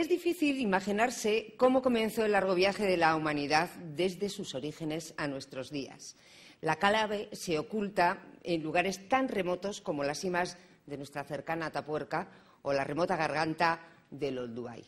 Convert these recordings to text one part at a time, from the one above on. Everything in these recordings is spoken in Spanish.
es difícil imaginarse cómo comenzó el largo viaje de la humanidad desde sus orígenes a nuestros días. La clave se oculta en lugares tan remotos como las cimas de nuestra cercana Atapuerca o la remota garganta del Olduvai.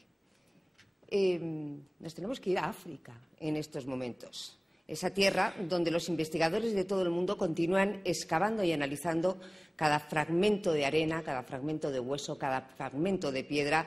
Em, nos tenemos que ir a África en estos momentos. Esa tierra donde los investigadores de todo el mundo continúan excavando y analizando cada fragmento de arena, cada fragmento de hueso, cada fragmento de piedra,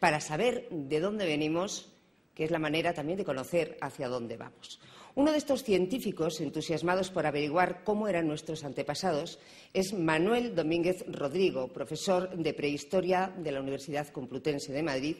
para saber de dónde venimos, que es la manera también de conocer hacia dónde vamos. Uno de estos científicos entusiasmados por averiguar cómo eran nuestros antepasados es Manuel Domínguez Rodrigo, profesor de prehistoria de la Universidad Complutense de Madrid,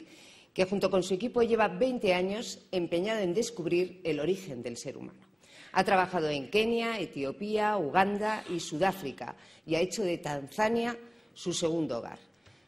que junto con su equipo lleva 20 años empeñado en descubrir el origen del ser humano. Ha trabajado en Kenia, Etiopía, Uganda y Sudáfrica y ha hecho de Tanzania su segundo hogar.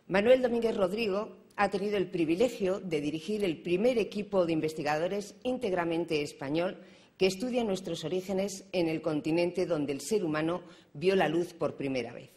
Manuel Domínguez Rodrigo ha tenido el privilegio de dirigir el primer equipo de investigadores íntegramente español que estudia nuestros orígenes en el continente donde el ser humano vio la luz por primera vez.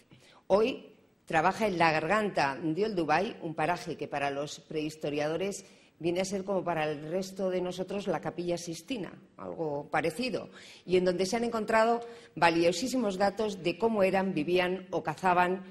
Hoy trabaja en la garganta de Olduvai, un paraje que para los prehistoriadores viene a ser como para el resto de nosotros la capilla Sistina, algo parecido, y en donde se han encontrado valiosísimos datos de cómo eran, vivían o cazaban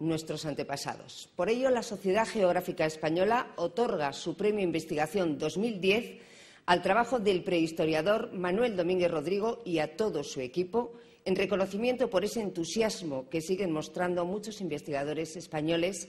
nuestros antepasados. Por ello, la Sociedad Geográfica Española otorga su Premio Investigación 2010 al trabajo del prehistoriador Manuel Domínguez Rodrigo y a todo su equipo en reconocimiento por ese entusiasmo que siguen mostrando muchos investigadores españoles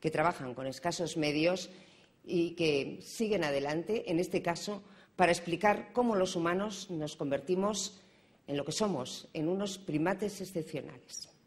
que trabajan con escasos medios y que siguen adelante, en este caso, para explicar cómo los humanos nos convertimos en lo que somos, en unos primates excepcionales.